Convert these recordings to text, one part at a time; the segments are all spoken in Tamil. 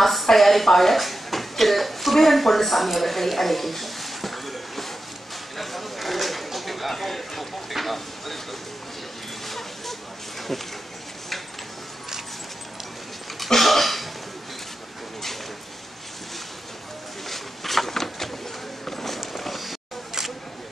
சினிமாஸ் தயாரிப்பாளர் திரு குபேரன் பொன்னுசாமி அவர்களை அழைக்கின்றோம்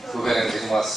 குபேரன் சினிமாஸ்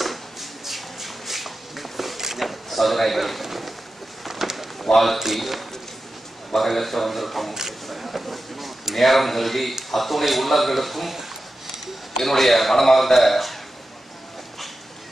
சதுரைகள் வாழ்த்தி வரவேற்க வந்திருக்கும் நேரம் கல்வி அத்துணை உள்ளங்களுக்கும் என்னுடைய மனமார்ந்த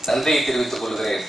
நன்றியை தெரிவித்துக் கொள்கிறேன்.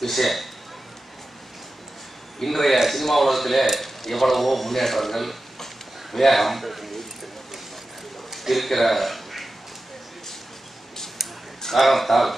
விஷயம். இன்றைய சினிமா உலகத்திலே எவ்வளவோ முன்னேற்றங்கள் வேகம் இருக்கிற காரணத்தால்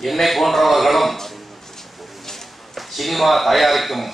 என்னை போன்றவர்களும் சினிமா தயாரிக்கும்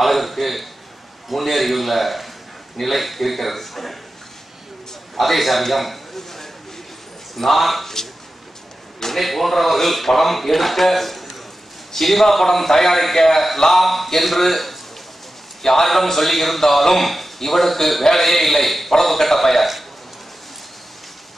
அளவிற்கு முன்னேறியுள்ள நிலை இருக்கிறது. அதே சமயம் நான் என்னை போன்றவர்கள் படம் எடுக்க சினிமா படம் தயாரிக்கலாம் என்று யாரிடம் சொல்லி இருந்தாலும் இவனுக்கு வேலையே இல்லை உடம்பு கட்ட பையன்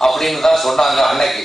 அப்படின்னு தான் சொன்னாங்க அன்னைக்கு.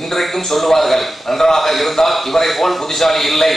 இன்றைக்கும் சொல்லுவார்கள் நன்றாக இருந்தால் இவரை போல் புத்திசாலி இல்லை.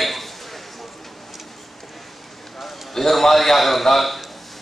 வேறு மாதிரியாக இருந்தால்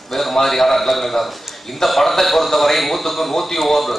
வேறு மாதிரியான நிலங்கள் தான் இந்த படத்தை பொறுத்தவரை நூற்றுக்கு நூத்தி ஓர்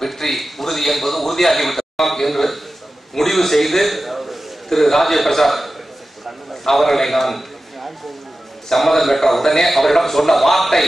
வெற்றி உறுதி என்பது உறுதியாகிவிட்டது என்று முடிவு செய்து திரு ராஜீவ் பிரசாத் அவர்களை நான் சம்மதம் பெற்ற உடனே அவரிடம் சொன்ன வார்த்தை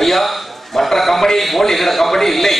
ஐயா மற்ற கம்பெனியை போல் எங்களோட கம்பெனி இல்லை.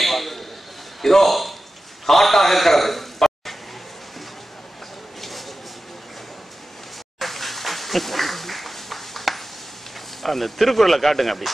இதோ ஹாட்டாக இருக்கிறது. அந்த திருக்குறளை காட்டுங்க அப்படி.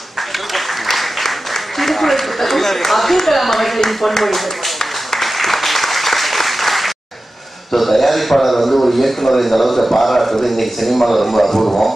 தயாரிப்பாளர் வந்து ஒரு இயக்குனரை இந்த அளவுக்கு பாராட்டுறது இன்னைக்கு சினிமாவில் ரொம்ப அபூர்வம்.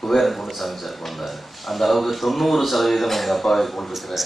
குபேரன் பொன்னுசாமி சார் வந்தார் அந்த அளவுக்கு தொண்ணூறு சதவீதம் எங்கள் அப்பாவை போட்டிருக்கிற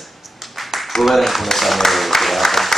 குபேரன் வணக்கம்.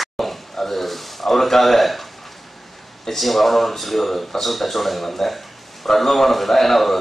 அது அவருக்காக நிச்சயம் வரணும்னு சொல்லி ஒரு டச்சோட இங்கே வந்தேன். ஒரு அனுபவமான விழா ஏன்னா ஒரு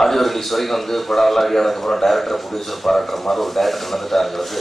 ஆடியோ ரிலீஸ் வரைக்கும் வந்து படம் எல்லாம் வெளியானதுக்கப்புறம் டைரக்டர் ப்ரொடியூசர் பாராட்டுற மாதிரி ஒரு டைரக்டர் வந்துட்டாங்கிறது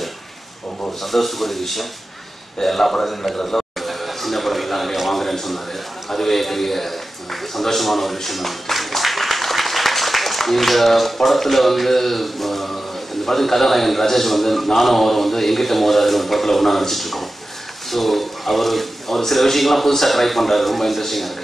ரொம்ப ஒரு சந்தோஷத்துக்குரிய விஷயம். எல்லா படத்துலையும் நடக்கிறதுல சின்ன படம் எல்லாம் நிறைய வாங்குறேன்னு சொன்னார். அதுவே பெரிய சந்தோஷமான ஒரு விஷயம் நமக்கு இந்த படத்தில் வந்து இந்த படத்தின் கதாநாயகன் ராஜேஷ் வந்து நானும் அவரும் வந்து எங்கிட்ட மோதாது ஒரு படத்தில் ஒன்றா நடிச்சிட்ருக்கோம் ஸோ அவர் அவர் சில விஷயங்கள்லாம் புதுசாக ட்ரை பண்ணுறாரு ரொம்ப இன்ட்ரெஸ்டிங்காக இருக்குது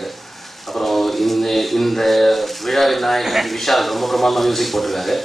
அப்புறம் இந்த இந்த விழாவில் நாயகன் விஷால் ரொம்ப பிரமாதமாக மியூசிக் போட்டிருக்காரு.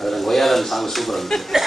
அதில் ஒய்யாளன் சாங் சூப்பராக இருக்குது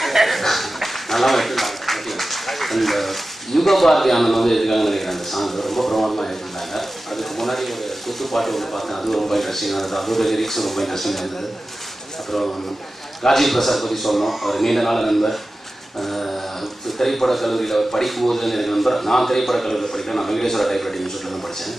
நல்லா எடுத்துருந்தாங்க. அந்த யுக பாரதி ஆனந்த் வந்து எதுக்காக நினைக்கிறேன் அந்த சாங் ரொம்ப பிரமாதமாக எடுத்திருந்தாங்க. அதுக்கு முன்னாடி ஒரு குத்து பாட்டு ஒன்று பார்த்தேன். அது ரொம்ப இன்ட்ரெஸ்டிங்காக இருந்தது. அதோட லிரிக்ஸும் ரொம்ப இன்ட்ரெஸ்டிங்காக இருந்தது. அப்புறம் ராஜீவ் பிரசாத் பற்றி சொன்னோம் அவர் நீண்ட நாள் நண்பர். திரைப்பட கல்லூரியில் அவர் படிக்கும்போது எனக்கு நண்பர். நான் திரைப்பட கல்லூரியில் படிக்கிறேன். நான் வெங்கடேஸ்வர டைப் ரைட்டிங்னு சொல்லி தான் படித்தேன்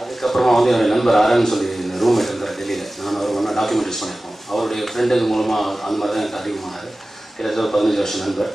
அதுக்கப்புறமா வந்து என்னுடைய நண்பர் ஆரன் சொல்லி ரூம்மேட் இருந்தார் டெல்லியில். நான் அவர் ஒன்றா டாக்குமெண்ட்ரிஸ் பண்ணியிருக்கோம். அவருடைய ஃப்ரெண்டு மூலமாக அந்த மாதிரி தான் எனக்கு அறிமுகமானார் கிட்டத்தட்ட ஒரு பதினஞ்சு வருஷம் நண்பர்.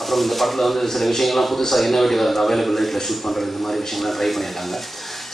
அப்புறம் இந்த படத்தில் வந்து சில விஷயங்கள்லாம் புதுசாக இன்னோவேட்டிவ் அந்த அவைலபிள் லைட்டில் ஷூட் பண்ணுறது இந்த மாதிரி விஷயங்கள்லாம் ட்ரை பண்ணியிருக்காங்க.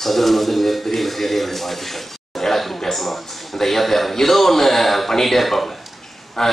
சதுரன் வந்து மிக பெரிய வெற்றி அடைய வேண்டிய வாழ்த்துக்கள் ஏழாக்கு பேசணும் இந்த ஏத்தையாரம் ஏதோ ஒன்று பண்ணிகிட்டே இருப்பாங்க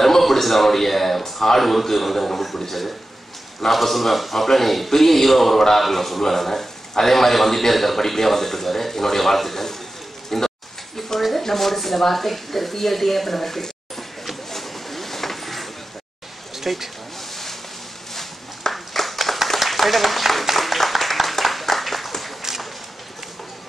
ரொம்ப பிடிச்சது அவனுடைய ஹார்ட் ஒர்க்கு வந்து எனக்கு ரொம்ப பிடிச்சது. நான் இப்போ சொல்லுவேன் மாப்பிள்ள நீ பெரிய ஹீரோ வருவடா அப்படின்னு நான் சொல்லுவேன் நான். அதே மாதிரி வந்துட்டே இருக்காரு படிப்படியாக வந்துட்டு இருக்காரு. என்னுடைய வாழ்த்துக்கள். இந்த இப்பொழுது நம்மோடு சில வார்த்தை ஸ்ட்ரைட்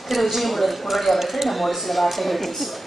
திரு விஜய் முரளி முரளி அவர்கள் நம்மோடு சில வார்த்தைகள் பேசுவார்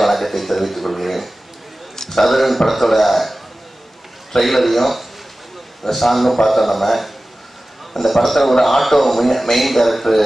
வணக்கத்தை தெரிவித்துக் கொள்கிறேன். சதுரன் படத்தோட ட்ரெய்லரையும் சாங்கும் பார்த்தோம் நம்ம. அந்த படத்தில் ஒரு ஆட்டோ மெயின் கேரக்டர்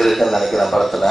இருக்குன்னு நினைக்கிறேன் படத்தில்.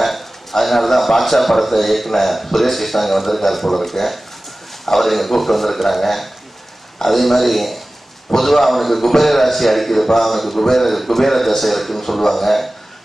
அதனால தான் பாட்ஷா படத்தை இயக்குன சுரேஷ் கிருஷ்ணா அங்கே வந்திருக்காரு போல இருக்கு. அவர் இங்கே கூப்பிட்டு வந்திருக்கிறாங்க. அதே மாதிரி பொதுவாக அவனுக்கு குபேர ராசி அடிக்கிறப்பா அவனுக்கு குபேர குபேர தசை இருக்குன்னு சொல்லுவாங்க.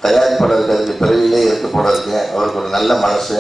தயாரிப்பாளருக்கு அதுக்கு பிறவிலே இருக்கு போல இருக்கு. அவருக்கு ஒரு நல்ல மனசு.